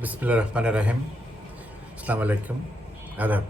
বিসমিল্লা রহমান রাহিম। আসসালামু আলাইকুম আদাব।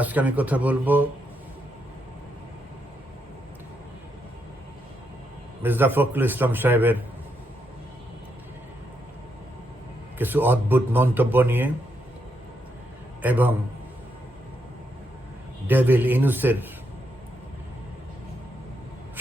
আজকে আমি কথা বলব মির্জা ফখরুল ইসলাম সাহেবের কিছু অদ্ভুত মন্তব্য নিয়ে এবং ডেভিল ইনুসের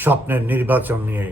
স্বপ্নের নির্বাচন নিয়ে,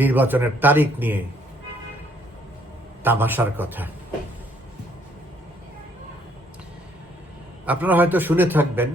নির্বাচনের তারিখ নিয়ে তামাশার কথা। আপনারা হয়তো শুনে থাকবেন,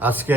আজকে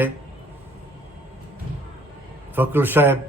ফখরুল সাহেব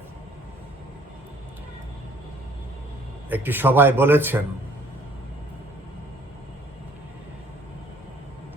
একটি সভায় বলেছেন,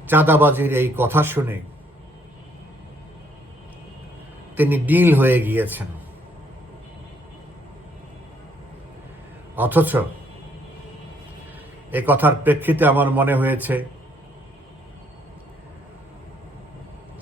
চাঁদাবাজির এই কথা শুনে তিনি ডিল হয়ে গিয়েছেন। অথচ এ কথার প্রেক্ষিতে আমার মনে হয়েছে,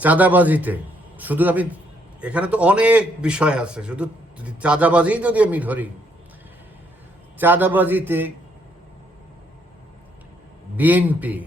চাঁদাবাজিতে শুধু আমি, এখানে তো অনেক বিষয় আছে, শুধু চাঁদাবাজি যদি আমি ধরি, চাঁদাবাজিতে বিএনপি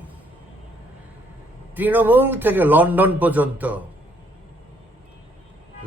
তৃণমূল থেকে লন্ডন পর্যন্ত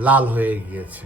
লাল হয়ে গিয়েছে।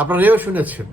আপনারা এও শুনেছেন।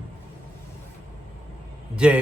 যে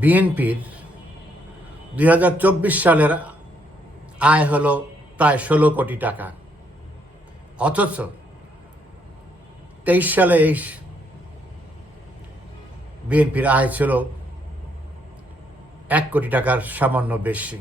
বিএনপির দুই হাজার চব্বিশ সালের আয় হলো প্রায় ষোলো কোটি টাকা। অথচ তেইশ সালে এই বিএনপির আয় ছিল এক কোটি টাকার সামান্য বেশি।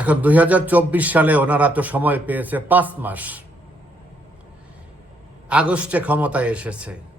এখন দুই হাজার চব্বিশ সালে ওনারা তো সময় পেয়েছে পাঁচ মাস। আগস্টে ক্ষমতায় এসেছে।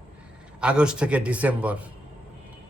আগস্ট থেকে ডিসেম্বর,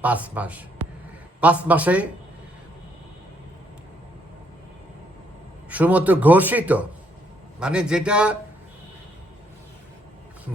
পাঁচ মাস। পাঁচ মাসে শুধুমাত্র ঘোষিত মানে যেটা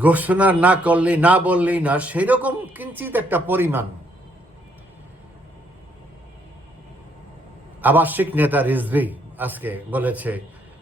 ঘোষণা না করলে, না বললেই না সেই রকম কিঞ্চিত একটা পরিমাণ আবাসিক নেতা রিজভি আজকে বলেছে,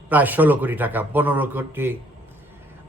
প্রায় ষোলো কোটি টাকা, পনেরো কোটি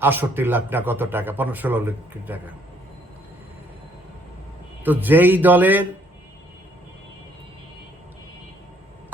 আটষট্টি লাখ না কত টাকা, পনেরো ষোলো কোটি টাকা। তো যেই দলের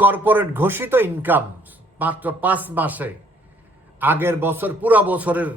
কর্পোরেট ঘোষিত ইনকাম মাত্র পাঁচ মাসে, আগের বছর, পুরো বছরের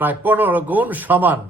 প্রায় পনেরো গুণ সমান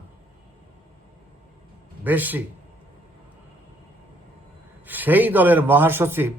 বেশি, সেই দলের মহাসচিব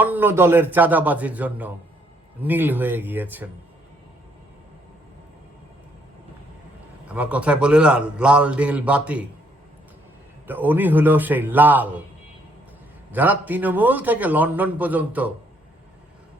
অন্য দলের চাঁদাবাজির জন্য নীল হয়ে গিয়েছেন। আমার কথায় বলে লাল লাল নীল বাতি। তো উনি হলো সেই লাল, যারা তৃণমূল থেকে লন্ডন পর্যন্ত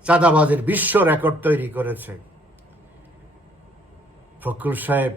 চাঁদাবাজের বিশ্ব রেকর্ড তৈরি করেছে। ফখরুল সাহেব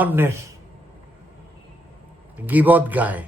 অন্যের গিবদ গায়,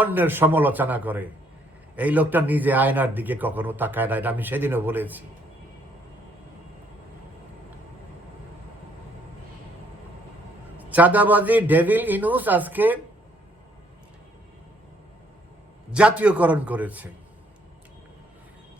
অন্যের সমালোচনা করে। এই লোকটা নিজে আয়নার দিকে কখনো তাকায় না এটা আমি সেদিনও বলেছি। চাঁদাবাজি ডেভিল ইনুস আজকে জাতীয়করণ করেছে।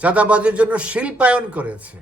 চাঁদাবাজির জন্য শিল্পায়ন করেছে।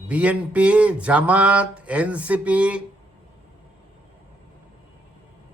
বিএনপি জামাত এনসিপি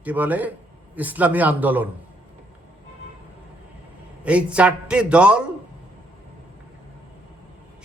কি বলে? ইসলামী আন্দোলন। এই চারটি দল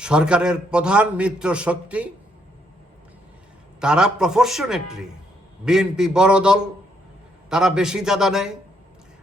সরকারের প্রধান মিত্র শক্তি তারা প্রফরশনেটলি বিএনপি বড় দল, তারা বেশি চাঁদা নেয়,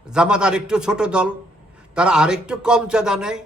জামাত আরেকটু ছোট দল, তারা আরেকটু কম চাঁদা নেয়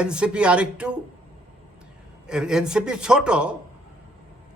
এনসিপি আরেকটু এনসিপি ছোট,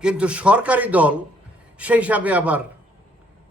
কিন্তু সরকারি দল সেই হিসাবে আবার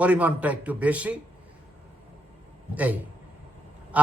পরিমাণটা একটু বেশি। এই,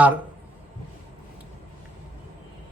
আর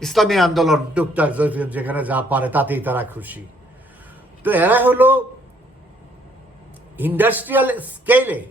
ইসলামী আন্দোলন টুকটাক যেখানে যা পারে তাতেই তারা খুশি। তো এরা হলো ইন্ডাস্ট্রিয়াল স্কেলে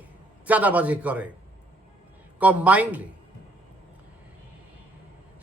চাঁদাবাজি করে কম্বাইন্ডলি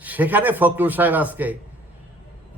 সেখানে ফখরুল সাহেব আজকে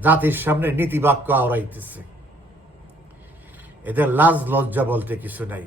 জাতির সামনে নীতিবাক্য আওড়াইতেছে। এদের লাজ লজ্জা বলতে কিছু নাই।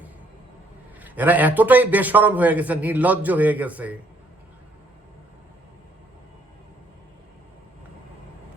এরা এতটাই বেসরম হয়ে গেছে, নির্লজ্জ হয়ে গেছে।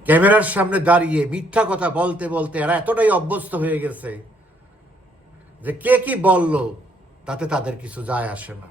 ক্যামেরার সামনে দাঁড়িয়ে মিথ্যা কথা বলতে বলতে এরা এতটাই অভ্যস্ত হয়ে গেছে যে কে কি বলল, তাতে তাদের কিছু যায় আসে না।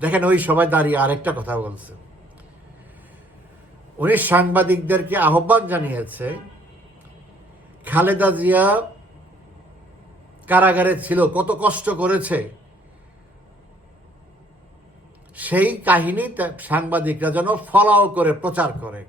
দেখেন, ওই সবাই দাঁড়িয়ে আরেকটা কথা বলছে। উনি সাংবাদিকদেরকে আহ্বান জানিয়েছে, খালেদা জিয়া কারাগারে ছিল, কত কষ্ট করেছে। সেই কাহিনী সাংবাদিকরা যেন ফলাও করে প্রচার করে।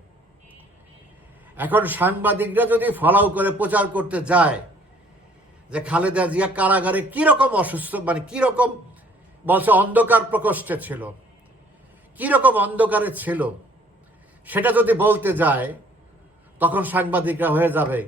এখন সাংবাদিকরা যদি ফলাও করে প্রচার করতে যায় যে খালেদা জিয়া কারাগারে কীরকম অসুস্থ মানে কীরকম বলছে অন্ধকার প্রকোষ্ঠে ছিল, কীরকম অন্ধকারে ছিল, সেটা যদি বলতে যায়, তখন সাংবাদিকরা হয়ে যাবে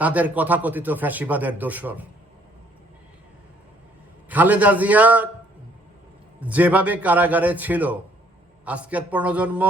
তাদের কথাকথিত ফ্যাসিবাদের দোষর। খালেদা জিয়া যেভাবে কারাগারে ছিল, আজকের প্রণজন্ম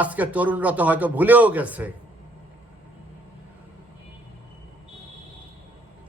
আজকের তরুণরা তো হয়তো ভুলেও গেছে।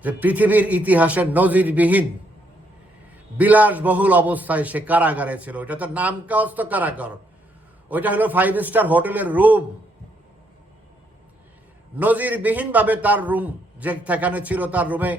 যে পৃথিবীর ইতিহাসে নজিরবিহীন বিলাসবহুল অবস্থায় সে কারাগারে ছিল। ওইটা তো নাম কাস্ত কারাগার। ওইটা হলো ফাইভ স্টার হোটেলের রুম নজিরবিহীন ভাবে তার রুম যে সেখানে ছিল তার রুমে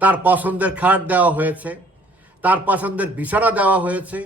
তার পছন্দের খাট দেওয়া হয়েছে, তার পছন্দের বিছানা দেওয়া হয়েছে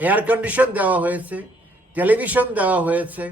এয়ার কন্ডিশন দেওয়া হয়েছে টেলিভিশন দেওয়া হয়েছে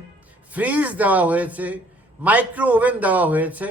ফ্রিজ দেওয়া হয়েছে মাইক্রো ওভেন দেওয়া হয়েছে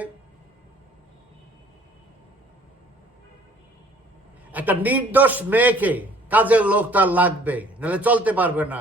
একটা নির্দোষ মেয়েকে কাজের লোক তার লাগবে, নাহলে চলতে পারবে না।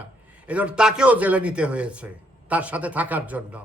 এজন্য তাকেও জেলে নিতে হয়েছে, তার সাথে থাকার জন্য।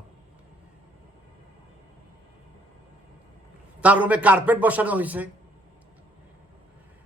তার রুমে কার্পেট বসানো হয়েছে।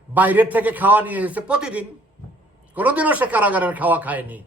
বাইরের থেকে খাওয়া নিয়ে এসেছে প্রতিদিন। কোনোদিনও সে কারাগারের খাওয়া খায়নি।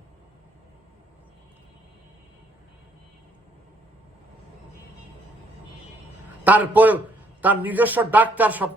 তার নিজস্ব ডাক্তার সব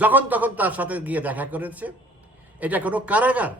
যখন তখন তার সাথে গিয়ে দেখা করেছে। এটা কোনো কারাগার।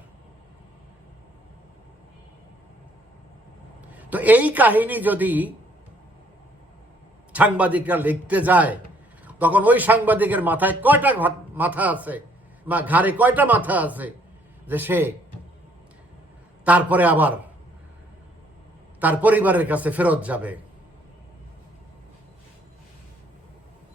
তো এই কাহিনী যদি সাংবাদিকরা লিখতে যায়, তখন ওই সাংবাদিকের মাথায় কয়টা মাথা আছে, বা ঘাড়ে কয়টা মাথা আছে, যে সে তারপরে আবার তার পরিবারের কাছে ফেরত যাবে।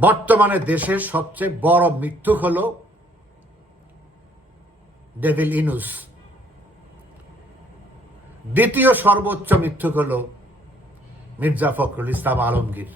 বর্তমানে দেশের সবচেয়ে বড় মৃত্যু হল ডেভিল ইনুস। দ্বিতীয় সর্বোচ্চ মৃত্যু হল মির্জা ফখরুল ইসলাম আলমগীর।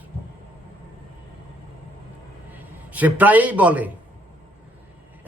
সে প্রায়ই বলে,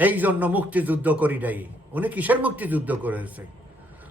এই জন্য মুক্তিযুদ্ধ করি নাই। উনি কিসের মুক্তিযুদ্ধ করেছে?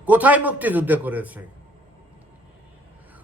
কোথায় মুক্তিযুদ্ধ করেছে?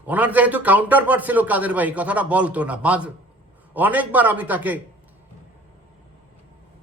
ওনার যেহেতু কাউন্টার পার্ট ছিল কাদের ভাই কথাটা বলতো না। মাঝ অনেকবার আমি তাকে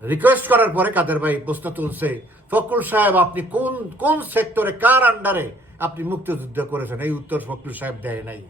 রিকোয়েস্ট করার পরে কাদের ভাই প্রশ্ন তুলছে, ফখরুল সাহেব, আপনি কোন কোন সেক্টরে কার আন্ডারে আপনি মুক্তিযুদ্ধ করেছেন? এই উত্তর ফখরুল সাহেব দেয় নাই।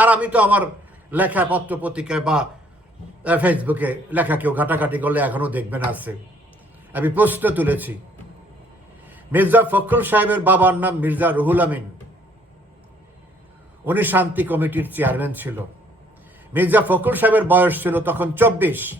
আর আমি তো আমার লেখা পত্র পত্রিকায় বা ফেসবুকে লেখা কেউ ঘাটাঘাটি করলে এখনও দেখবেন আছে। আমি প্রশ্ন তুলেছি, মির্জা ফখরুল সাহেবের বাবার নাম মির্জা রুহুল আমিন। উনি শান্তি কমিটির চেয়ারম্যান ছিল। মির্জা ফখরুল সাহেবের বয়স ছিল তখন চব্বিশ।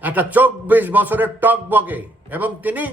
একটা চব্বিশ বছরের টক বগে এবং তিনি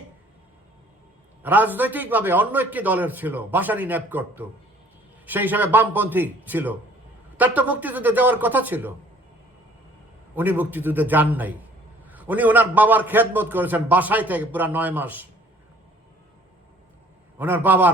রাজনৈতিকভাবে অন্য একটি দলের ছিল, বাসানি ন্যাপ করত। সেই হিসাবে বামপন্থী ছিল। তার তো মুক্তিযুদ্ধে যাওয়ার কথা ছিল। উনি মুক্তিযুদ্ধে যান নাই। উনি ওনার বাবার খেদমত করেছেন বাসায় থেকে পুরা নয় মাস। ওনার বাবার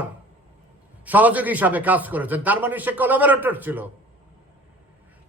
সহযোগী হিসাবে কাজ করেছেন। তার মানে সে কোলাবোরেটর ছিল।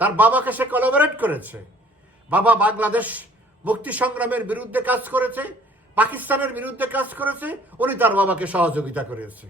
তার বাবাকে সে কোলাবোরেট করেছে। বাবা বাংলাদেশ মুক্তি সংগ্রামের বিরুদ্ধে কাজ করেছে, পাকিস্তানের বিরুদ্ধে কাজ করেছে, উনি তার বাবাকে সহযোগিতা করেছে।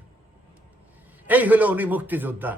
এই হলো উনি মুক্তিযোদ্ধা।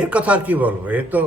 এর কথা আর কি বলব? এ তো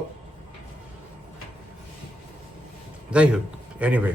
যাই হোক এনিওয়ে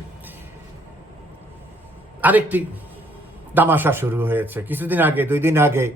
আরেকটি তামাশা শুরু হয়েছে। কিছুদিন আগে, দুই দিন আগে,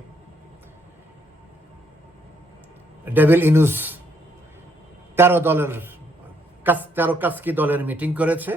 ডেভিল ইনুস তেরো দলের কাস, তেরো কাসকি দলের মিটিং করেছে।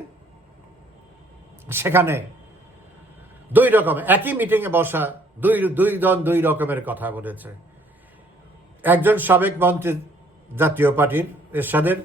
সেখানে দুই রকম, একই মিটিংয়ে বসা দুই দুই দল দুই রকমের কথা বলেছে। একজন সাবেক মন্ত্রী জাতীয় পার্টির এরশাদের,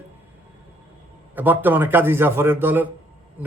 বর্তমানে কাজী জাফরের দলের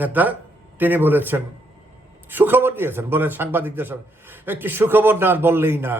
নেতা, তিনি বলেছেন সুখবর দিয়েছেন বলে সাংবাদিকদের সামনে একটি সুখবর না বললেই না।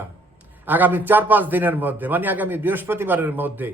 আগামী চার পাঁচ দিনের মধ্যে মানে আগামী বৃহস্পতিবারের মধ্যে,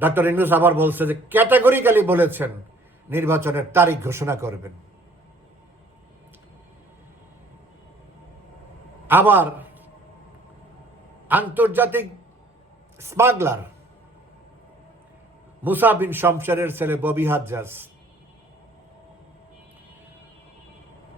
ডক্টর ইন্ডুস আবার বলছে যে, ক্যাটাগরিক্যালি বলেছেন, নির্বাচনের তারিখ ঘোষণা করবেন। আবার আন্তর্জাতিক স্মাগলার মুসা বিন শমশেরের ছেলে ববি হাজ্জাজ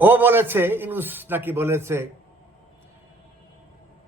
ও বলেছে, ইনুস নাকি বলেছে,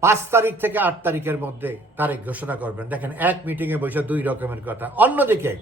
পাঁচ তারিখ থেকে আট তারিখের মধ্যে তারিখ ঘোষণা করবেন। দেখেন, এক মিটিংয়ে বসে দুই রকমের কথা। অন্যদিকে,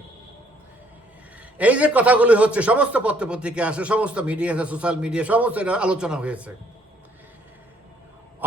এই যে কথাগুলি হচ্ছে, সমস্ত পত্রপত্রিকা আছে সমস্ত মিডিয়া আছে সোশ্যাল মিডিয়া সমস্ত আলোচনা হয়েছে।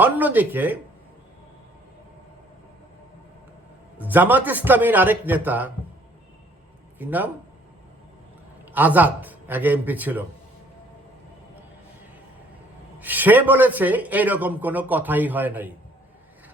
অন্যদিকে, জামাত ইসলামের আরেক নেতা, কি নাম? আজাদ আগে এমপি ছিল। সে বলেছে, এইরকম কোনো কথাই হয় নাই।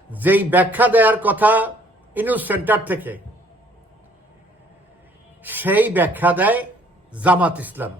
যেই ব্যাখ্যা দেওয়ার কথা ইনুস সেন্টার থেকে, সেই ব্যাখ্যা দেয় জামাত ইসলাম।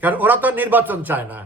কারণ ওরা তো নির্বাচন চায় না।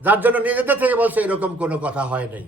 যার জন্য নিজেদের থেকে বলছে এরকম কোনো কথা হয় নাই।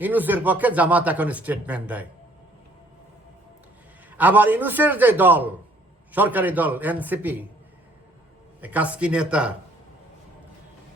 ইনুসের পক্ষে জামাত এখন স্টেটমেন্ট দেয়। আবার ইনুসের যে দল, সরকারি দল, এনসিপি কাস্কি নেতা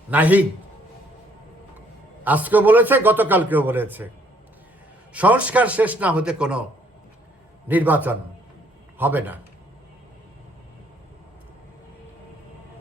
নাহিদ আজকে বলেছে, গতকালকেও বলেছে। সংস্কার শেষ না হতে কোনো নির্বাচন হবে না।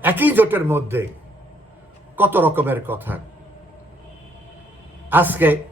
একই জোটের মধ্যে কত রকমের কথা। আজকে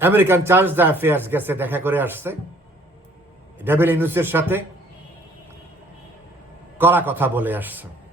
আমেরিকান চার্জ দ্য অ্যাফেয়ার্স গেছে, দেখা করে আসছে। ডেভিল ইনুসের সাথে কড়া কথা বলে আসছে।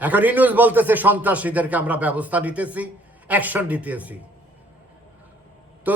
এখন ইনুস বলতেছে, সন্ত্রাসীদেরকে আমরা ব্যবস্থা নিতেছি অ্যাকশন নিতেছি। তো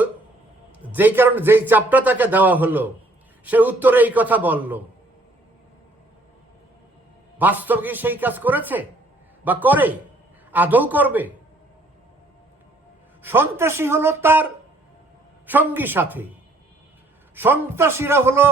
যেই কারণে, যেই চাপটা তাকে দেওয়া হলো, সে উত্তরে এই কথা বলল। বাস্তব কি সেই কাজ করেছে? বা করে? আদৌ করবে? সন্ত্রাসী হলো তার সঙ্গী সাথী। সন্ত্রাসীরা হলো,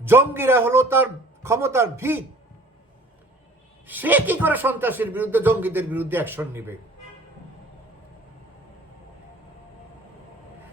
জঙ্গিরা হলো তার ক্ষমতার ভিত। সে কি করে সন্ত্রাসীর বিরুদ্ধে, জঙ্গিদের বিরুদ্ধে অ্যাকশন নিবে?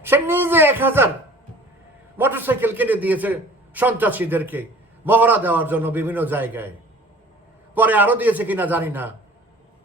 সে নিজে এক হাজার মোটরসাইকেল কিনে দিয়েছে সন্ত্রাসীদেরকে, মহড়া দেওয়ার জন্য বিভিন্ন জায়গায়। পরে আরও দিয়েছে কিনা জানি না।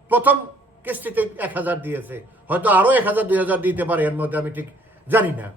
প্রথম কিস্তিতে এক হাজার দিয়েছে। হয়তো আরও এক হাজার, দুই হাজার দিতে পারে, এর মধ্যে আমি ঠিক জানি না।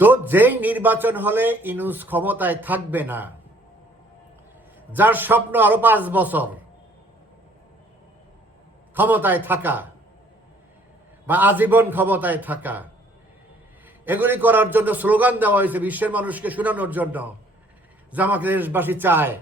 তো যেই নির্বাচন হলে ইনুস ক্ষমতায় থাকবে না, যার স্বপ্ন আরও পাঁচ বছর ক্ষমতায় থাকা বা আজীবন ক্ষমতায় থাকা, এগুলি করার জন্য স্লোগান দেওয়া হয়েছে বিশ্বের মানুষকে শোনানোর জন্য, যে আমাকে দেশবাসী চায়।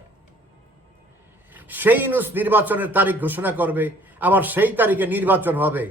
সেই ইনুস নির্বাচনের তারিখ ঘোষণা করবে, আবার সেই তারিখে নির্বাচন হবে।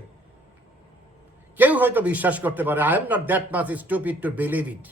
কেউ হয়তো বিশ্বাস করতে পারে I am not that much stupid to to believe it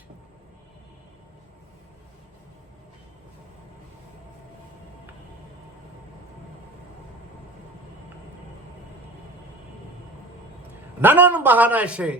নানান বাহানা এসে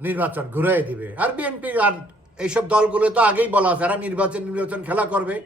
নির্বাচন ঘুরে দিবে। আর বিএনপি আর এইসব দলগুলো তো আগেই বলা আছে, এরা নির্বাচন নির্বাচন খেলা করবে।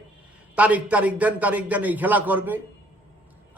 তারিখ তারিখ দেন তারিখ দেন এই খেলা করবে।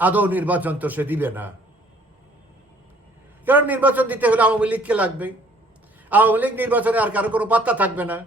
আদৌ নির্বাচন তো সে দিবে না। কারণ নির্বাচন দিতে হলে আওয়ামী লীগকে লাগবে আওয়ামী লীগ নির্বাচনে আর কারও কোনো পাত্তা থাকবে না।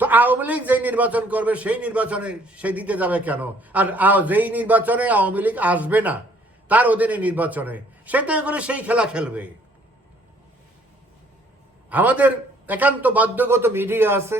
তো আওয়ামী লীগ যেই নির্বাচন করবে, সেই নির্বাচনে সে দিতে যাবে কেন? আর যেই নির্বাচনে আওয়ামী লীগ আসবে না, তার অধীনে নির্বাচনে, সে তো করে সেই খেলা খেলবে। আমাদের একান্ত বাধ্যগত মিডিয়া আছে।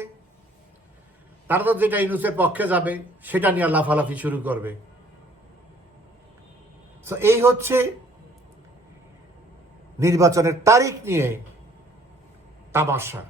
তারা তো যেটা ইনুসের পক্ষে যাবে, সেটা নিয়ে লাফালাফি শুরু করবে। এই হচ্ছে নির্বাচনের তারিখ নিয়ে তামাশা।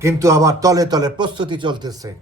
কিন্তু আবার তলে তলে প্রস্তুতি চলতেছে।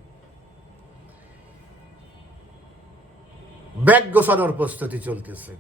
ব্যাগ গোছানোর প্রস্তুতি চলতেছে।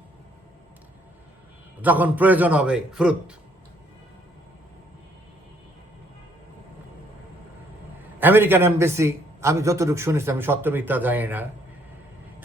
যখন প্রয়োজন হবে ফ্রুত আমেরিকান এমবেসি, আমি যতটুকু শুনেছি, আমি সত্য মিথ্যা জানি না।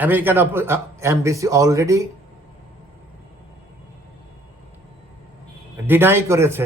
আমেরিকান এমবিসি অলরেডি ডিনাই করেছে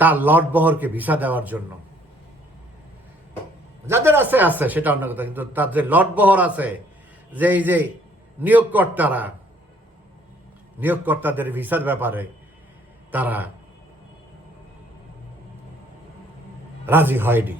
তার লর্ড বহরকে ভিসা দেওয়ার জন্য। যাদের আছে আছে, সেটা অন্য কথা, কিন্তু তার যে লর্ড বহর আছে, যে এই যে নিয়োগকর্তারা, নিয়োগকর্তাদের ভিসার ব্যাপারে তারা রাজি হয়নি।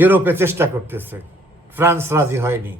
ইউরোপে চেষ্টা করতেছে। ফ্রান্স রাজি হয়নি।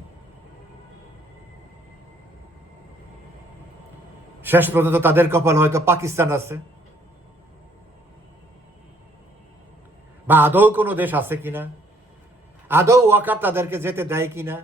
শেষ পর্যন্ত তাদের কপাল হয়তো পাকিস্তান আছে। বা আদৌ কোনো দেশ আছে কিনা? আদৌ ওয়াকার তাদেরকে যেতে দেয় কিনা?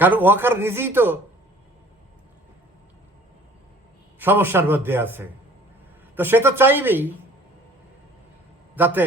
কারণ ওয়াকার নিজেই তো সমস্যার মধ্যে আছে। তো সে তো চাইবেই যাতে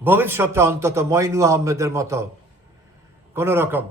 ভবিষ্যৎটা অন্তত মইনু আহমেদের মতো কোন রকম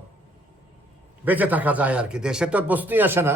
বেঁচে থাকা যায় আর কি। দেশে তো বসতেই আসে না,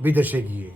বিদেশে গিয়ে।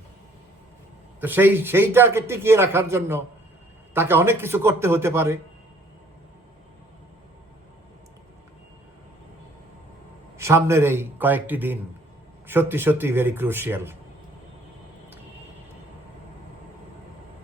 তো সেই, সেইটাকে টিকিয়ে রাখার জন্য তাকে অনেক কিছু করতে হতে পারে। সামনের এই কয়েকটি দিন সত্যি সত্যি ভেরি ক্রুশিয়াল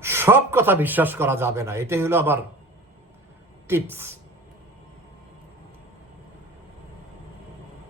সব কথা বিশ্বাস করা যাবে না। এটাই হলো আবার টিপস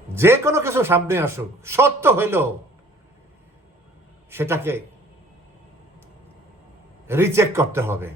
যে কোনো কিছু সামনে আসুক, সত্য হইলেও সেটাকে রিচেক করতে হবে।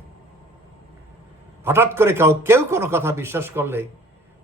হঠাৎ করে কেউ কেউ কোনো কথা বিশ্বাস করলে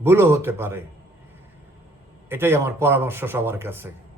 ভুলও হতে পারে। এটাই আমার পরামর্শ সবার কাছে।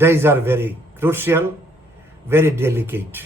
Days are very crucial, very delicate.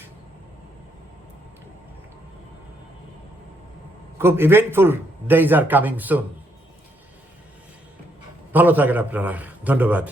খুব eventful days are coming soon ভালো থাকেন আপনারা। ধন্যবাদ।